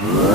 Whoa.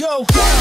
go.